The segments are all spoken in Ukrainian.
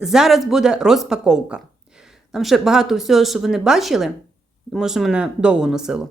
Зараз буде розпаковка. Там ще багато всього, що ви не бачили, тому що мене довго носило.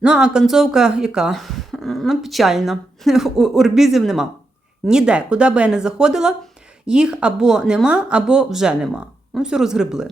Ну, а концовка яка? Ну, печальна. Урбізів нема. Ніде, куди би я не заходила, їх або нема, або вже нема. Ну, все розгребли.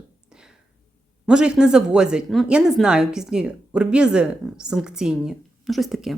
Може, їх не завозять. Ну, я не знаю, якісь урбізи санкційні. Ну, щось таке.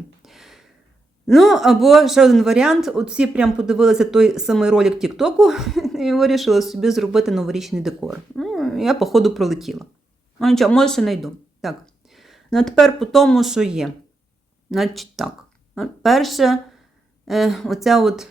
Ну, або ще один варіант. От всі прям подивилися той самий ролик Тіктоку і вирішили собі зробити новорічний декор. Ну, я, походу, пролетіла. Ну, нічого, може, ще знайду. Так. Ну, тепер по тому, що є. Значить так. Перше, е, оця от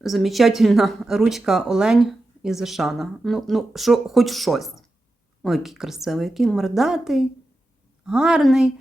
замечательна ручка Олень із Ашана. Ну, ну що, хоч щось. Ой, який красивий, який мордатий, гарний.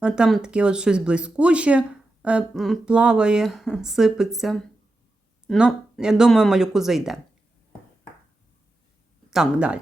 А там таке от щось блискуче плаває, сипеться. Ну, я думаю, малюку зайде. Так, далі.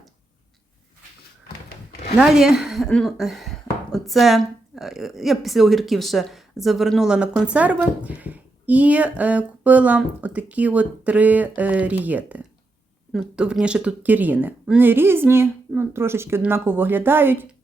Далі, ну, е, оце, е, я після огірків ще завернула на консерви і е, купила отакі от три е, рієти. Ну, верніше, тут тіріни. Вони різні, ну, трошечки однаково виглядають.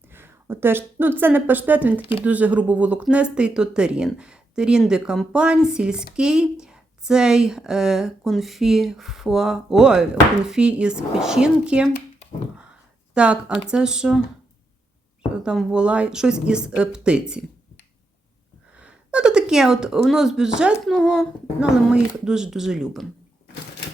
Отеж, ну, це не паштет, він такий дуже грубоволокнистий, то терін. Терін де кампань, сільський. Цей е, конфі, фуа, ой, конфі із печінки. Так, а це що? Що там волай? Щось із е, птиці. Ну, то таке, от, воно з бюджетного, ну, але ми їх дуже-дуже любимо.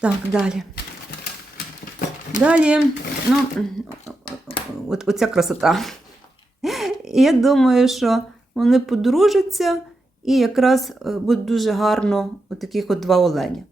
Так, далі. Далі, ну, от, оця красота. Я думаю, що вони подружаться і якраз е, буде дуже гарно от таких от два оленя.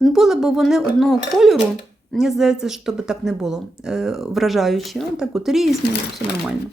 Ну, Були б вони одного кольору, мені здається, що би так не було е, вражаюче. Ну, так от різні, все нормально.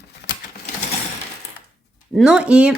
Ну і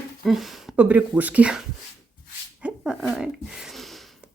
побрякушки.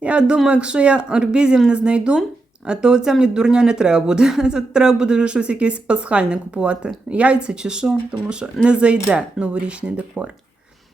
Я думаю, якщо я орбізів не знайду, а то оця мені дурня не треба буде. Треба буде вже щось якесь пасхальне купувати. Яйця чи що, тому що не зайде новорічний декор.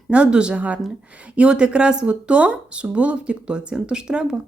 Ну, Але дуже гарне. І от якраз от то, що було в Тіктоці, ну то ж треба.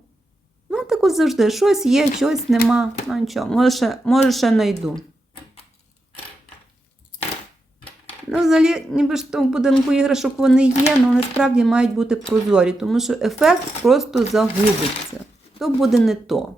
Ну, так от завжди. Щось є, щось нема. Ну нічого, може ще, може ще знайду. Ну, взагалі, ніби ж в будинку іграшок вони є, але вони справді мають бути прозорі, тому що ефект просто загубиться. То буде не то.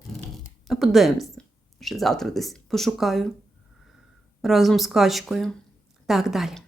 Подивимося. Ще завтра десь пошукаю разом з качкою. Так, далі.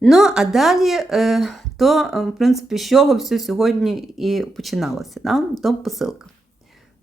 Ну, а далі, е, то, е, в принципі, з чого все сьогодні і починалося. Да? То посилка.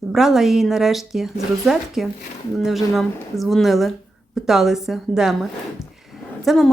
Збрала її нарешті з розетки. Вони вже нам дзвонили, питалися, де ми. Це ми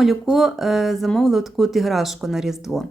е, замовили таку іграшку на Різдво.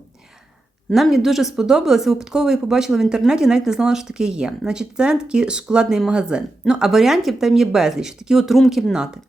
Вона мені дуже сподобалася, випадково її побачила в інтернеті, навіть не знала, що таке є. Значить, це такий шоколадний магазин. Ну, а варіантів там є безліч, такі от рум-кімнати.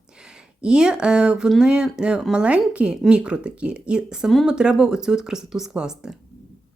І е, вони е, маленькі, мікро такі, і самому треба оцю от красоту скласти.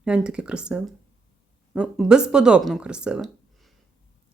Глянь, таке красиве. Ну, безподобно красиве.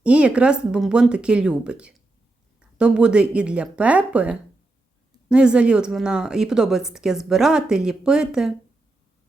І якраз бомбон таке любить. То буде і для Пепи. Ну і взагалі, от вона, їй подобається таке збирати, ліпити.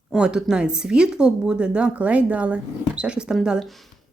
О, тут навіть світло буде, да, клей дали, ще щось там дали.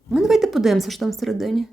Ну, давайте подивимося, що там всередині.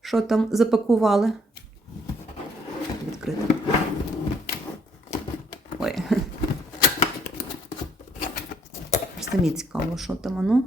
Що там запакували. Відкрито. Ой. Самі цікаво, що там воно.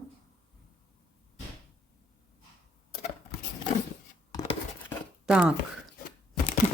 Так.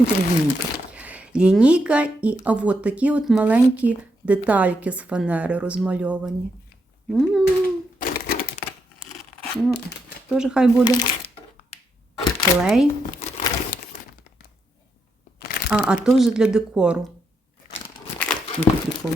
Лінійка. Лінійка і а от такі от маленькі детальки з фанери розмальовані. М. Ну, Теж хай буде. Клей. А, а то вже для декору. Прикол.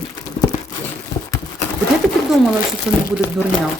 От я так думала, що це не буде дурня.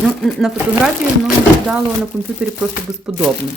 Ну, на фотографії воно виглядало на комп'ютері просто безподобно.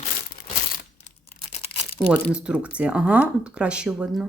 От інструкція. Ага, от краще видно.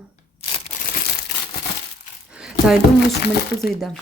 Та, я думаю, що малюку зайде.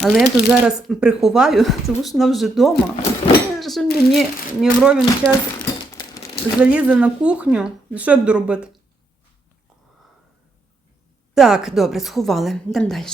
Але я тут зараз приховаю, тому що вона вже вдома. Що мені не в ровен час залізе на кухню. Що я буду робити? Так, добре, сховали. Йдемо далі.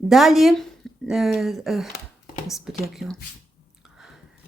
Далі. Е, е, господи, як його.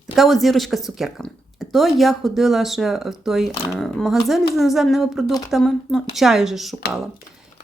Така от зірочка з цукерками. То я ходила ще в той е, магазин з іноземними продуктами, ну, чай вже шукала.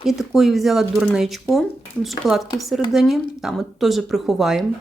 І такої взяла дурничку, шоколадки всередині, там от теж приховаємо.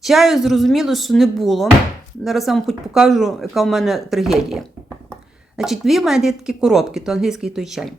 Чаю зрозуміло, що не було. Зараз вам хоч покажу, яка в мене трагедія. Значить, дві в мене такі коробки, то англійський той чай.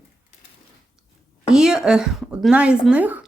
І е, одна із них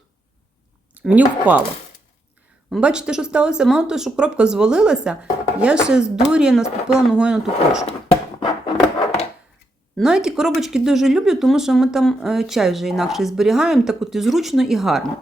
мені впала. Ви Бачите, що сталося? Мало того, що коробка звалилася, я ще з дурі наступила ногою на ту кружку. Ті коробочки дуже люблю, тому що ми там е, чай вже інакше зберігаємо, так от і зручно і гарно.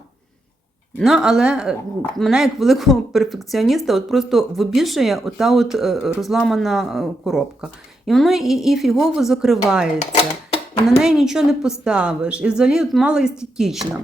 Ну, але е, мене, як великого перфекціоніста, от просто вибішує ота от е, розламана коробка. І воно і, і фігово закривається, і на неї нічого не поставиш. І взагалі от мало естетична.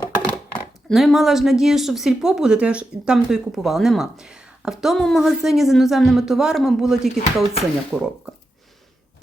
Ну і мала ж надію, що в сільпо буде, то я ж там то і купувала. Нема. А в тому магазині з іноземними товарами була тільки така от синя коробка.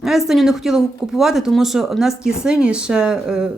А Я синю не хотіла купувати, тому що в нас ті сині ще е,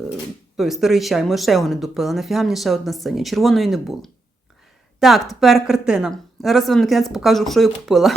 той старий чай, ми ще його не допили. Нафіга мені ще одна синя. Червоної не було. Так, тепер картина. Зараз вам на кінець покажу, що я купила.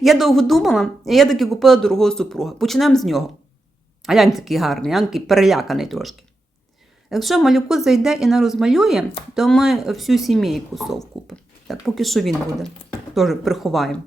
Я довго думала, і я таки купила дорогого супруга. Почнемо з нього. Глянь такий гарний, він такий переляканий трошки. Якщо малюку зайде і не розмалює, то ми всю сімейку сов купимо. Так, поки що він буде. Теж приховаємо.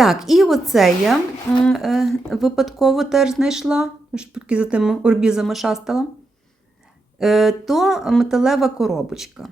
Так, і оце я е, випадково теж знайшла, ж поки за тими орбізами шастала. Е, то металева коробочка.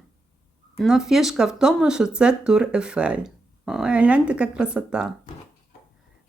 Ну, фішка в тому, що це тур Ефель. Ой, гляньте, яка красота.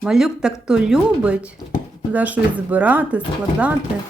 Малюк так то любить туди щось збирати, складати.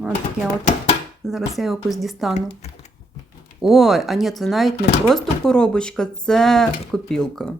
Ось таке от. Зараз я його якось дістану. Ой, а ні, це навіть не просто коробочка, це копілка.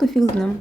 Ладно, фіг з ним.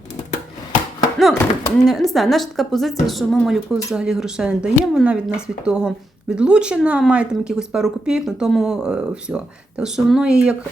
Ну, не, не знаю, наша така позиція, що ми малюку взагалі грошей не даємо, вона від нас від того відлучена, має там якихось пару копійок, на тому е, все. Так що воно їй як е,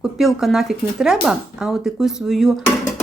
копілка нафіг не треба, а от якусь свою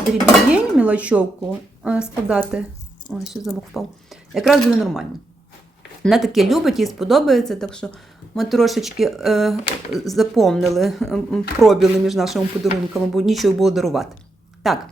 дріб'єнь, мілочовку е, складати. Ой, що забув впав. Якраз буде нормально. Вона таке любить, їй сподобається, так що ми трошечки е, заповнили пробіли між нашими подарунками, бо нічого було дарувати. Так,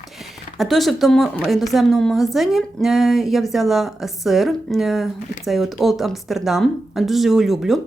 а то, що в тому іноземному магазині е, я взяла сир, е, цей от Old Amsterdam, дуже його люблю.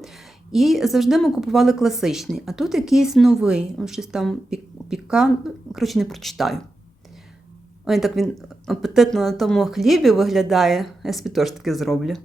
І завжди ми купували класичний. А тут якийсь новий, щось там пік- пікант, коротше, не прочитаю. Ой, так він апетитно на тому хлібі виглядає. Я собі теж таке зроблю.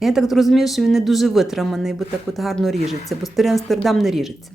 Я так розумію, що він не дуже витриманий, бо так от гарно ріжеться, бо старий Амстердам не ріжеться.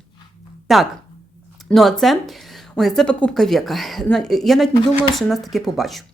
Так. Ну, а це, ой, це покупка віка. Я навіть не думала, що нас таке побачу.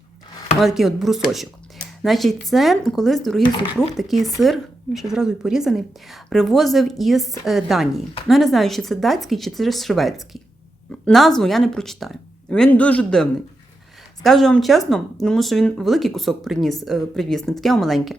Ось такий от брусочок. Значить, це колись дорогий супруг, такий сир, ще зразу й порізаний, привозив із е, Данії. Ну, я не знаю, чи це датський, чи це шведський. Назву я не прочитаю. Він дуже дивний. Скажу вам чесно, тому що він великий кусок приніс, е, привіз, не таке а маленьке.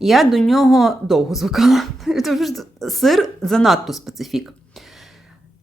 Я до нього довго звикала. Сир занадто специфік.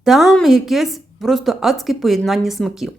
Там якесь просто адське поєднання смаків.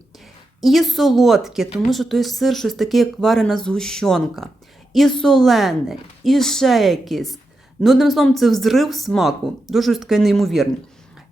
І солодке, тому що той сир щось таке, як варена згущенка, і солене, і ще якесь. Ну, одним словом, це взрив смаку, дуже таке неймовірне.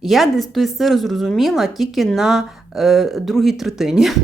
Я десь той сир зрозуміла тільки на е, другій третині.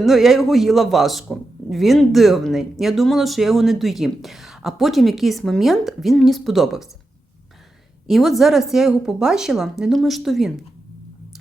Ну, я його їла важко. Він дивний. Я думала, що я його не доїм. А потім якийсь момент він мені сподобався. І от зараз я його побачила, я думаю, що він.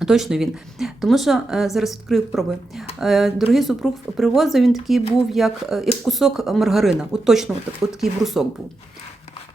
Точно він. Тому що е, зараз відкрию пробую. Е, дорогий супруг привозив, він такий був, як, е, як кусок маргарина. От точно от, от такий брусок був.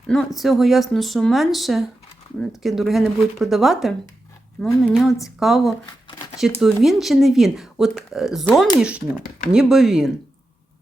Ну, цього ясно, що менше. Вони таке дороге не будуть продавати. Ну, мені цікаво, чи то він, чи не він. От зовнішньо, ніби він.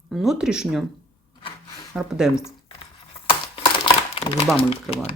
Внутрішньо. Зараз подивимось. Зубами відкриваю.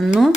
Ну.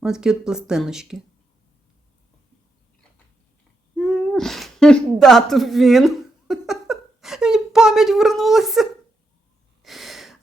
Ось такі от пластиночки. Да, то він. Мені пам'ять вернулася.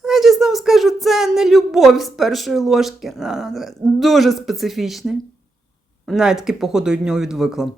Я чесно вам скажу, це не любов з першої ложки. Дуже специфічний. Навіть таки, походу, від нього відвикла.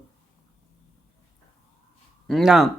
Да.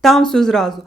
Там все зразу.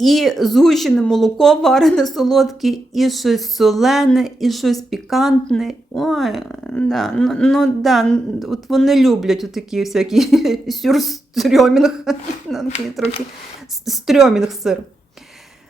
І згущене молоко варене солодке, і щось солене, і щось пікантне. Ой, да, ну, ну да, от вони люблять такі всякі сюрстрьомінг, ну, трохи стрьомінг сир.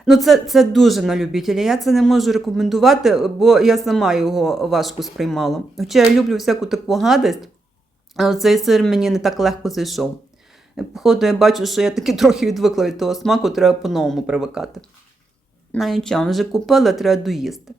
Ну, це, це дуже на любителя. Я це не можу рекомендувати, бо я сама його важко сприймала. Хоча я люблю всяку таку гадость, але цей сир мені не так легко зайшов. Походу, я бачу, що я таки трохи відвикла від того смаку, треба по-новому привикати. Ну нічого, вже купила, треба доїсти.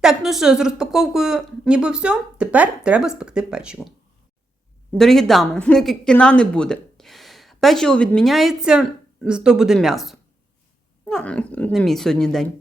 Так, ну що, з розпаковкою ніби все. Тепер треба спекти печиво. Дорогі дами, кіна не буде. Печиво відміняється, зато буде м'ясо. Ну, не мій сьогодні день.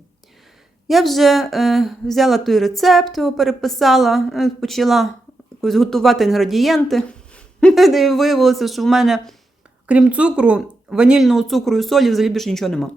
Я вже е, взяла той рецепт, його переписала, е, почала якось готувати інгредієнти. І виявилося, що в мене, крім цукру, ванільного цукру і солі взагалі більше нічого нема.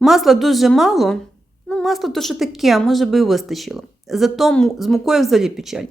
Масла дуже мало. Ну, масло то що таке, може би і вистачило. Зато з мукою взагалі печаль.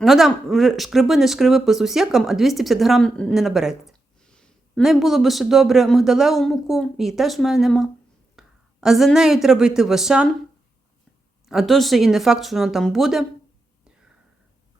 Ну там шкриби не шкриби по сусікам, а 250 грам не набереться. Не було б ще добре мигдалеву муку, її теж в мене нема. А за нею треба йти в Ашан. А то ще і не факт, що воно там буде.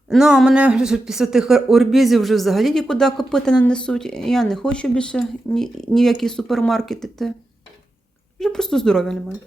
Ну, а мене після тих орбізів вже взагалі нікуди копити не несуть. Я не хочу більше ні, ні в які супермаркети йти. Вже просто здоров'я немає.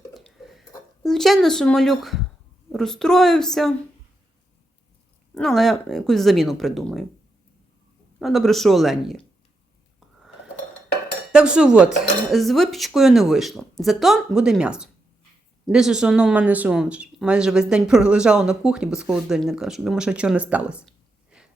Звичайно, що малюк розстроївся. Ну, але я якусь заміну придумаю. Ну, добре, що олень є. Так що от, з випічкою не вийшло. Зато буде м'ясо. Дивіться, що воно в мене що, майже весь день пролежало на кухні без холодильника, щоб йому ще чого не сталося.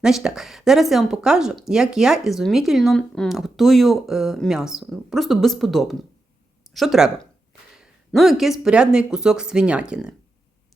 Значить так, зараз я вам покажу, як я ізумітельно готую е, м'ясо. Ну, Просто безподобно. Що треба? Ну, якийсь порядний кусок свинятини.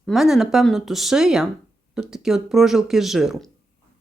У мене, напевно, тут шия, тут такі от прожилки жиру.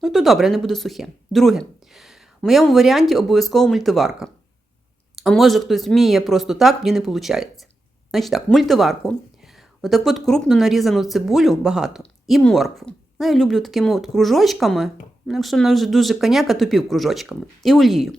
Ну, то добре, не буде сухе. Друге, в моєму варіанті обов'язково мультиварка. А може хтось вміє просто так, мені не виходить. Значить так, мультиварку, отак от крупно нарізану цибулю багато і моркву. Ну, я люблю такими от кружочками, ну, якщо вона вже дуже коняка, то пів кружочками. І олію.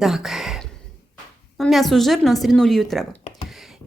Так. Ну, м'ясо жирне, все одно олію треба.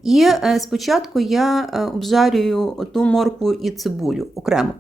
І е, спочатку я е, обжарюю ту моркву і цибулю окремо.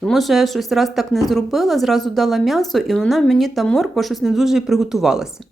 Тому що я щось раз так не зробила, зразу дала м'ясо, і вона мені та морква щось не дуже і приготувалася.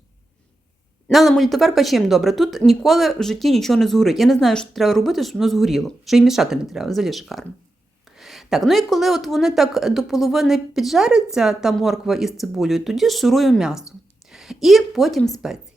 Ну, Але мультиверка чим добре? Тут ніколи в житті нічого не згорить. Я не знаю, що треба робити, щоб воно згоріло. Що й мішати не треба, взагалі шикарно. Так, ну і коли от вони так до половини піджаряться, та морква із цибулею, тоді шурую м'ясо. І потім спеції.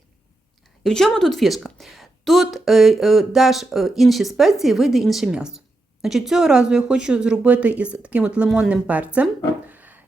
І в чому тут фішка? Тут е, е, даш е, інші спеції, вийде інше м'ясо. Значить, цього разу я хочу зробити із таким от лимонним перцем.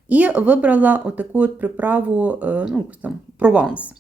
І вибрала отаку от приправу, е, ну, там прованс.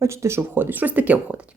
Ну, Бачите, що входить. Щось таке входить.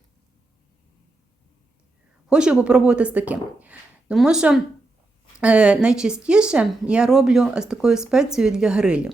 Хочу попробувати з таким. Тому що е, найчастіше я роблю з такою спецією для грилю.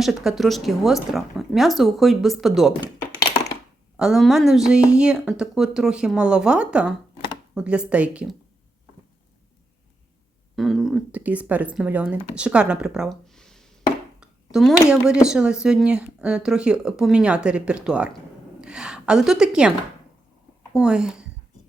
Ще така трошки гостра. М'ясо виходить безподобне. Але в мене вже її таку трохи маловато от для стейків. Такий перець намальований. Шикарна приправа. Тому я вирішила сьогодні е, трохи поміняти репертуар. Але то таке. Ой,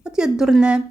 от я дурне.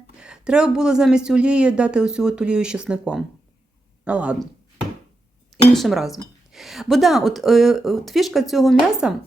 Треба було замість олії дати ось цю от олію з чесником. Ну ладно. Іншим разом. Бо да, от, е, от фішка цього м'яса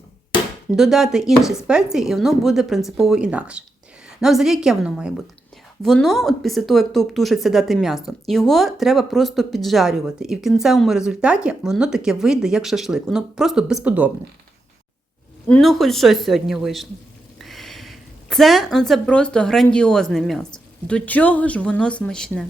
додати інші спеції, і воно буде принципово інакше. Ну, взагалі, яке воно має бути? Воно, от після того, як то обтушиться дати м'ясо, його треба просто піджарювати. І в кінцевому результаті воно таке вийде, як шашлик. Воно просто безподобне. Ну, хоч щось сьогодні вийшло. Це, ну, це просто грандіозне м'ясо. До чого ж воно смачне?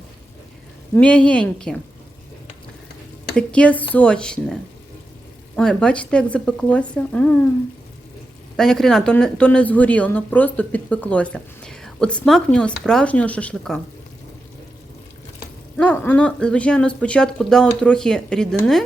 М'ягеньке, таке сочне. Ой, бачите, як запеклося? М. Та ні, хрена, то не, то не згоріло, воно просто підпеклося. От смак в нього справжнього шашлика. Ну, воно, звичайно, спочатку дало трохи рідини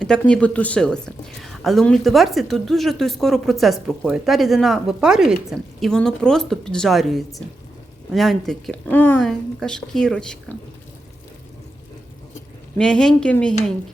і так ніби тушилося. Але у мультиварці тут дуже той скоро процес проходить. Та рідина випарюється і воно просто піджарюється. Гляньте яке. Ой, яка шкірочка. М'ягеньке, м'ягеньке.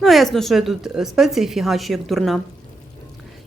Ну, ясно, що я тут е, спеції фігачу, як дурна.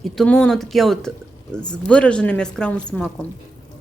І тому воно таке от з вираженим яскравим смаком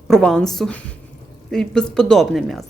провансу. І безподобне м'ясо.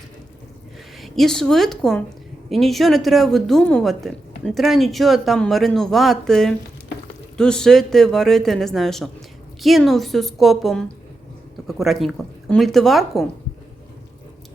І швидко, і нічого не треба видумувати, не треба нічого там маринувати, тушити, варити, не знаю що. Кинув все скопом, так акуратненько, у мультиварку.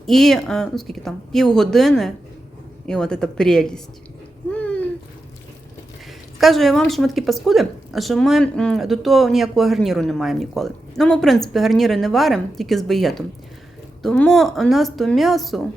І е, ну скільки там, півгодини, і от ця прелість. Скажу я вам, що ми такі паскуди, що ми до того ніякого гарніру не маємо ніколи. Ну, ми, в принципі, гарніри не варимо, тільки з багетом. Тому у нас то м'ясо.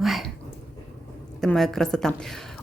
Ой, це моя красота.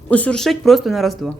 Ушуршить просто на раз-два.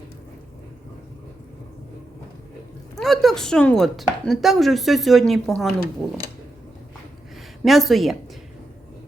Ну, так що от, не так вже все сьогодні погано було. М'ясо є.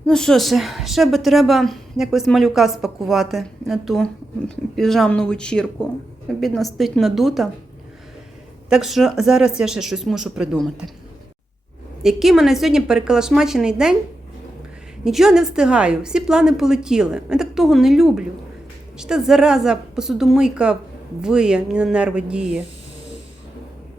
Ну що ж, ще би треба якось малюка спакувати на ту піжамну вечірку. Бідна стоїть надута. Так що зараз я ще щось мушу придумати. Який мене сьогодні перекалашмачений день? Нічого не встигаю, всі плани полетіли. Я так того не люблю. Чи та зараза, посудомийка виє, мені на нерви діє.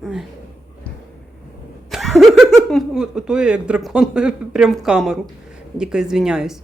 Ото я як дракон, прям в камеру. Дико звіняюсь.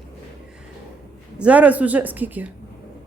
Зараз уже скільки?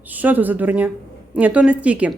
Що тут за дурня? Ні, то не стільки.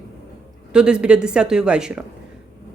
То десь біля 10 вечора.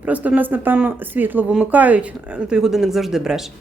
Просто в нас, напевно, світло вимикають, той годинник завжди бреше.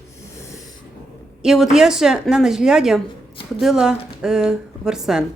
І от я ще на ніч глядя ходила е, в Арсен.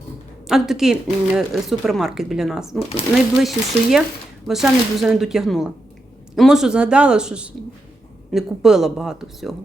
А тут такий е, супермаркет біля нас. Ну, найближче, що є, ще не дуже не дотягнула. І може згадала, що ж не купила багато всього.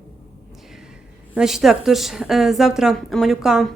Значить так, тож е, завтра малюка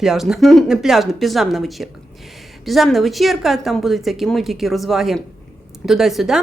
пляжна, не пляжна, піжамна вечірка. Піжамна вечірка, там будуть всякі мультики, розваги туди-сюди.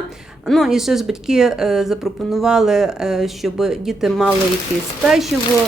Ну і ще ж батьки е, запропонували, е, щоб діти мали якесь печиво,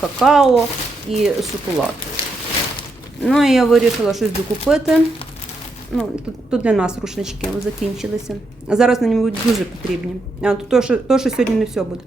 какао і шоколад. Ну і я вирішила щось докупити. Ну, тут, для нас рушнички закінчилися. Зараз вони мабуть дуже потрібні. А то, що, то, що сьогодні не все буде.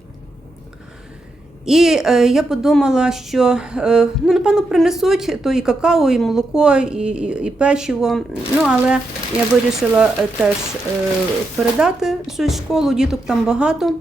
І е, я подумала, що е, ну, напевно принесуть то і какао, і молоко, і, і, і печиво. Ну, але я вирішила е, теж е, передати щось школу, діток там багато.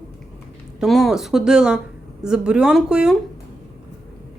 Тому сходила за бурьонкою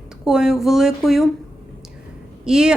такою великою. І,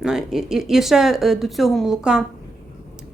ну, і, і ще е, до цього молока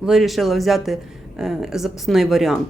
вирішила взяти е, запасний варіант.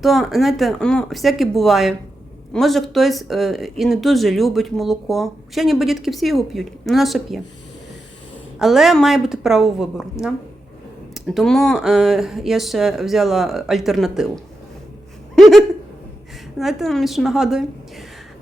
То, знаєте, ну, всяке буває. Може, хтось е, і не дуже любить молоко. Хоча ніби дітки всі його п'ють, ну наша п'є. Але має бути право вибору. Да? Тому е, я ще взяла альтернативу. Знаєте, мені що нагадує?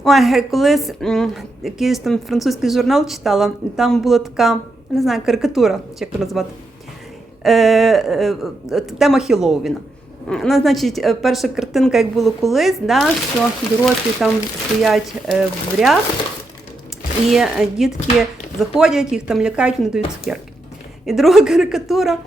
Ой, колись якийсь там французький журнал читала, і там була така, не знаю, карикатура, чи як назвати. Е, е, тема Хіллоуіна. Ну, значить, е, перша картинка, як було колись, да, що дорослі там стоять в ряд, і дітки заходять, їх там лякають, вони дають цукерки. І друга карикатура,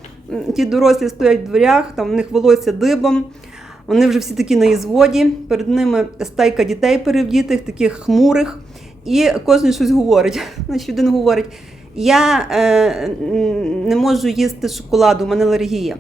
ті дорослі стоять в дверях, там в них волосся дибом, вони вже всі такі на ізводі, перед ними стайка дітей перевдітих, таких хмурих, і кожен щось говорить. Значить, один говорить: я е, не можу їсти шоколаду, у мене алергія.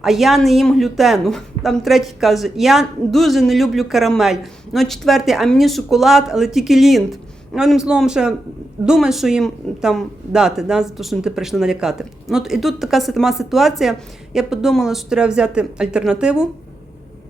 А я не їм глютену. Там третій каже, я дуже не люблю карамель. Ну, а четвертий, а мені шоколад, але тільки лінд. Ну, Одним словом, ще думай, що їм там дати, да, за те, що вони прийшли налякати. Ну, і тут така сама ситуація. Я подумала, що треба взяти альтернативу.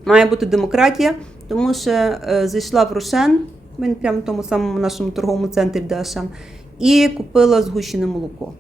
Має бути демократія, тому що е, зайшла в Рошен, він прямо в тому самому нашому торговому центрі ДАШАН, і купила згущене молоко.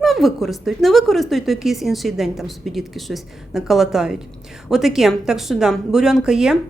Ну, використають. Не використають, то якийсь інший день там собі дітки щось накалатають. Отаке. Так що да, бурьонка є,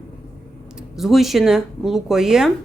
згущене молоко є.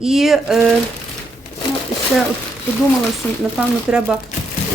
І е, ну, ще подумала, що напевно треба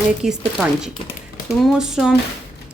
якісь стаканчики. Тому що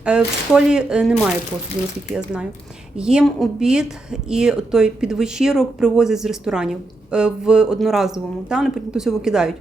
е, в школі е, немає посуду, наскільки я знаю. Їм обід і той підвечірок привозять з ресторанів е, в одноразовому. Та вони потім то все викидають.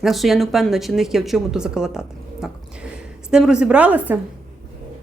Так що я не впевнена, чи в них є в чому то заколотати. Так. З тим розібралася,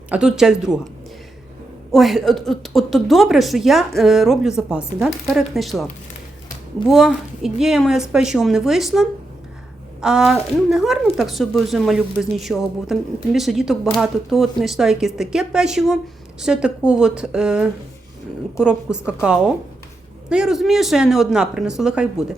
а тут часть друга. Ой, от, от, от то добре, що я е, роблю запаси, да? тепер як знайшла. Бо ідея моя з печивом не вийшла. А ну не гарно так, щоб вже малюк без нічого був. Там тим більше діток багато, то от знайшла якесь таке печиво, ще таку от, е, коробку з какао. Ну, я розумію, що я не одна принесу, хай буде.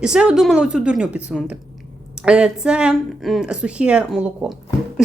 І ще я думала оцю дурню підсунути. Е, Це сухе молоко.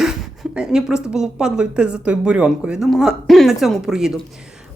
Мені просто було впадло йти за тою бурьонкою. Думала, на цьому проїду.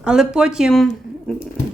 Але потім,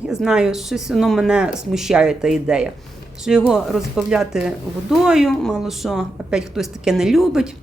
я знаю, щось воно мене смущає та ідея. Що його розбавляти водою, мало що, опять хтось таке не любить,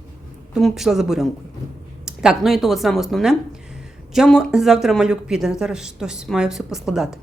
тому пішла за бурьонкою. Так, ну і то от саме основне. В чому завтра малюк піде? Зараз щось маю все поскладати.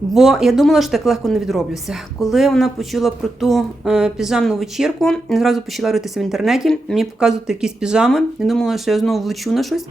Бо я думала, що так легко не відроблюся. Коли вона почула про ту е, піжамну вечірку, зразу почала ритися в інтернеті, мені показувати якісь піжами. Я думала, що я знову влечу на щось.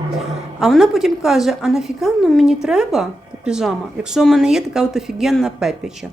А вона потім каже: а нафіга ну, мені треба та піжама, якщо в мене є така от офігенна пепіча.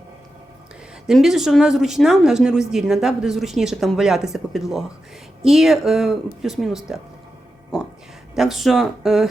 Тим більше, що вона зручна, вона ж не роздільна, да? буде зручніше там валятися по підлогах. І е, плюс-мінус тепло. О. Так що е,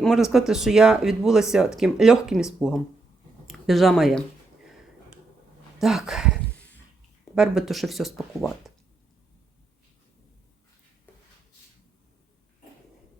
можна сказати, що я відбулася таким легким іспугом. Піжама є. Так. Тепер би то ще все спакувати.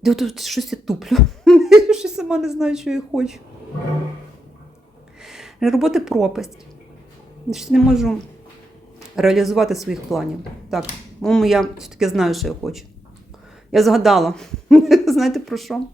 Де тут щось я туплю. Я ще сама не знаю, що я хочу. Роботи пропасть. Я ж не можу реалізувати своїх планів. Так, тому я все-таки знаю, що я хочу. Я згадала. Знаєте про що?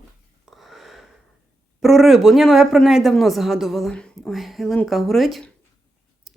Про рибу. Ні, ну я про неї давно згадувала. Ой, Ілинка горить.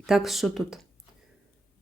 Так що тут?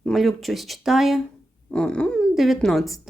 Малюк щось читає. О, ну, 19.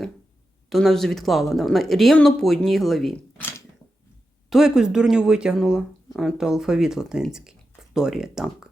То вона вже відклала. Вона рівно по одній главі. То якусь дурню витягнула, а то алфавіт латинський. Повторює так.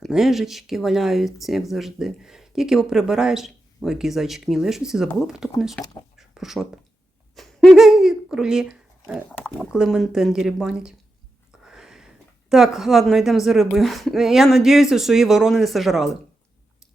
Книжечки валяються, як завжди. Тільки його прибираєш. Ой, який зайчик мілий. Я щось і забула про ту книжку. Про що то? Кролі е, Клементин дірібанять. Так, ладно, йдемо за рибою. Я надіюся, що її ворони не сожрали.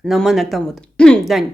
На мене там от день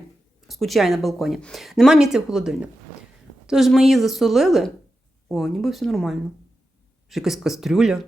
скучає на балконі. Нема місця в холодильнику. Тож ми її засолили. О, ніби все нормально. Ще якась кастрюля.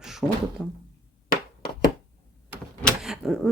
Що то там?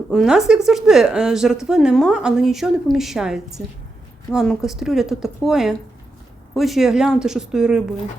У нас, як завжди, е, жертви нема, але нічого не поміщається. Ладно, кастрюля то такое. Хочу я глянути, що з тою рибою.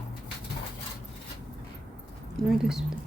Ну, йди сюди.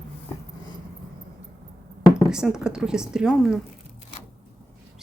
Така трохи стрьомна.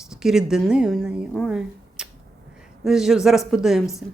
Такі рідини у неї. Ой. Зараз подивимося.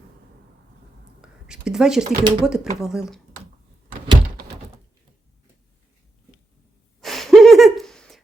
Під вечір тільки роботи привалило.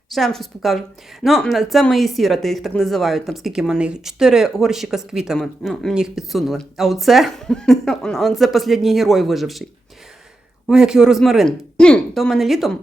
Ще вам щось покажу. Ну, це мої сіроти, їх так називають. Там скільки в мене їх? Чотири горщика з квітами. Ну, мені їх підсунули. А оце, це останній герой виживший. Ой, як його розмарин. То в мене літом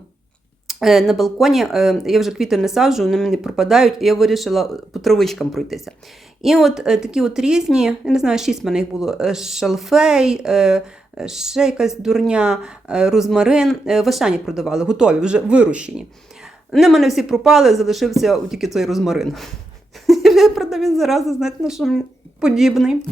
е, на балконі е, я вже квіти не саджу, вони мені пропадають, і я вирішила по травичкам пройтися. І от е, такі от різні, я не знаю, шість в мене їх було: шалфей, ще якась дурня, розмарин. В Ашані продавали, готові, вже вирощені. Вони в мене всі пропали, залишився тільки цей розмарин. Правда, він зараза, знаєте, на що мені подібний.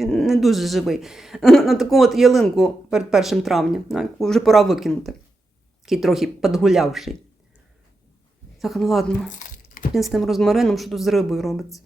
Він не дуже живий. На, таку от ялинку перед першим травня, яку вже пора викинути. Такий трохи подгулявший. Так, ну ладно. Він з тим розмарином, що тут з рибою робиться.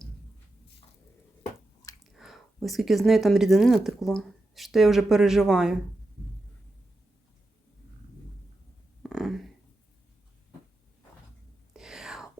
Ось скільки з неї там рідини натекло, що я вже переживаю.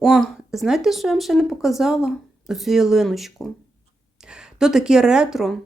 О, знаєте, що я вам ще не показала? Оцю ялиночку. То таке ретро,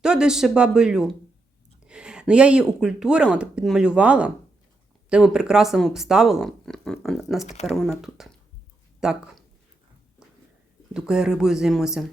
то ще бабелю. Ну, я її укультурила, так підмалювала, тими прикрасами обставила. У нас тепер вона тут. Так. Доки я рибою займуся.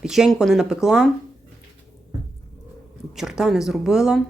Печенько не напекла, чорта не зробила.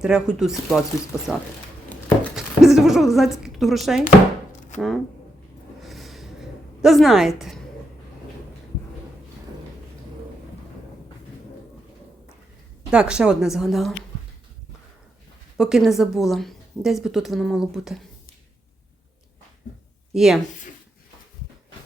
Треба хоч тут ситуацію спасати. Що, знаєте, скільки тут грошей? А? Та знаєте. Так, ще одне згадала. Поки не забула. Десь би тут воно мало бути. Є.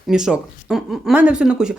Мішок. У мене все на кучу.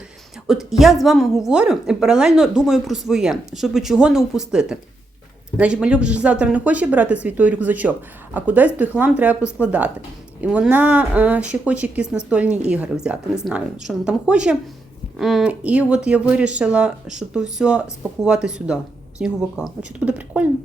От я з вами говорю і паралельно думаю про своє, щоб чого не упустити. Значить, малюк ж завтра не хоче брати свій той рюкзачок, а кудись той хлам треба поскладати. І вона е, ще хоче якісь настольні ігри взяти. Не знаю, що вона там хоче. І от я вирішила, що то все спакувати сюди, сніговика. А це буде прикольно?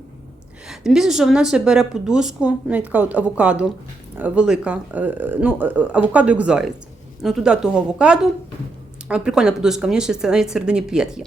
Тим більше, що вона ще бере подушку, навіть така от авокадо е, велика. е, Ну, е, авокадо як заяць. Ну, туди того авокадо. Прикольна подушка, мені ще навіть всередині плєт є.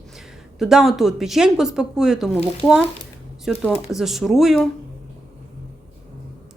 Туди от печеньку спакую, то молоко, все то зашурую.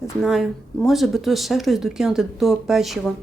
Не знаю. Може би тут ще щось докинути до того печива.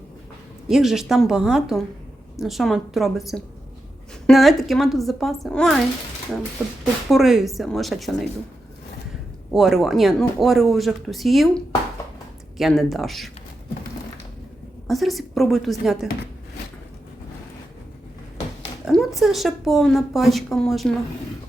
Їх же ж там багато. Ну що man тут робиться? Навіть такі man тут запаси. Ой, там, по- по- пориюся, може, що знайду. Орео. Ні, ну Орео вже хтось їв. Таке не даш. А зараз я спробую тут зняти. Ну, це ще повна пачка можна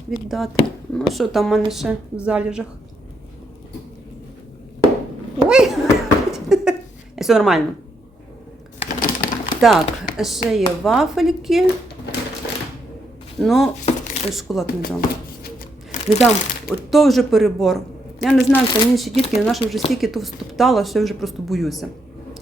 віддати. Ну, що там в мене ще в заліжах? Ой! Все нормально. Так, ще є вафельки. Ну, шоколад не дам. Не дам, от то вже перебор. Я не знаю, там інші дітки, наша вже стільки то стоптала, що я вже просто боюся.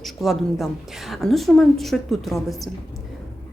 Шоколаду не дам. А ну що в мене що тут робиться?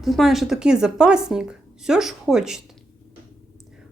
Тут має ще такий запасник, все ж хочете.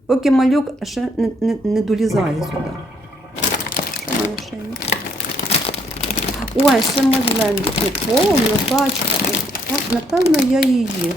Поки малюк ще не, не, не долізає сюди. Що мене ще є? Ой, ще. Повна пачка. От, Напевно, я її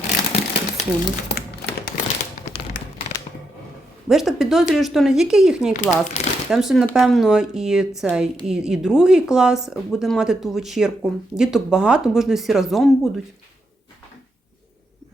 всуну. Ви ж так підозрюю, що не тільки їхній клас, там ще, напевно, і цей, і, і другий клас буде мати ту вечірку. Діток багато, можна всі разом будуть.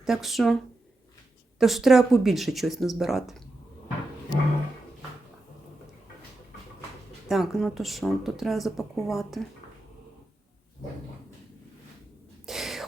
Так що, так що треба побільше щось назбирати. Так, ну то що, тут треба запакувати.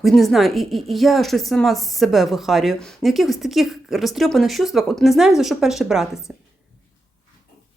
Ой, не знаю, і, і, і я щось сама з себе вихарюю. На якихось таких розтрьопаних чувствах, от не знаю, за що перше братися.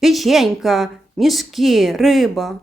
Печенька, мішки, риба.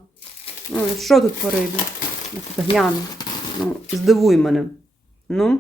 Ой, що тут по рибі? Я тут гляну. Ну, здивуй мене. Ну.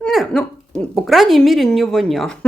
Не, ну, по крайній мірі, не воня.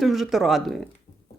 Це вже то радує.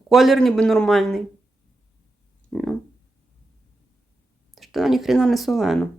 Колір ніби нормальний. Ну. Що вона ніхрена не солена.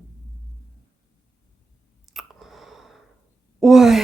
Ой.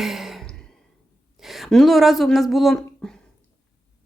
Минулого разу в нас було.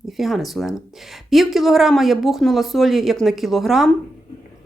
Ніфіга не солено. Пів кілограма я бухнула солі як на кілограм.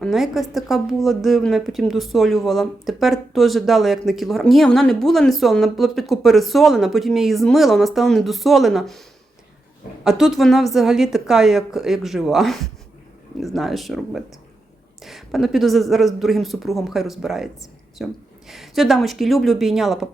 Вона якась така була дивна, я потім досолювала. Тепер теж дала як на кілограм. Ні, вона не була не солена, була підку пересолена, потім я її змила, вона стала недосолена. А тут вона взагалі така, як, як жива. Не знаю, що робити. Певно, піду зараз з другим супругом, хай розбирається. Все. Все, дамочки, люблю, обійняла, папа.